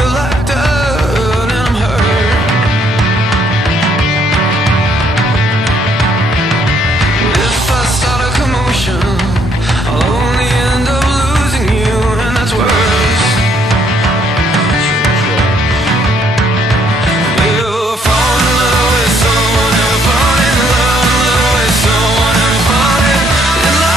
till